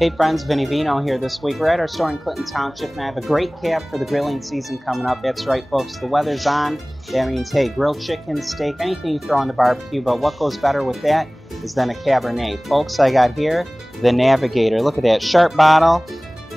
Hey friends, Vinnie Vino here this week. We're at our store in Clinton Township and I have a great cab for the grilling season coming up. That's right folks, the weather's on. That means, hey, grilled chicken, steak, anything you throw on the barbecue, but what goes better with that is then a Cabernet. Folks, I got here the Navigator. Look at that sharp bottle,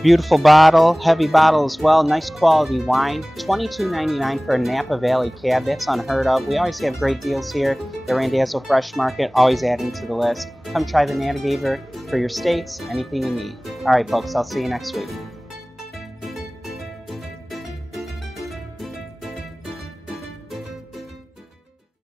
Beautiful bottle, heavy bottle as well, nice quality wine. $22.99 for a Napa Valley cab, that's unheard of. We always have great deals here at Randazzo Fresh Market, always adding to the list. Come try the Navigator for your steaks, anything you need. All right, folks, I'll see you next week.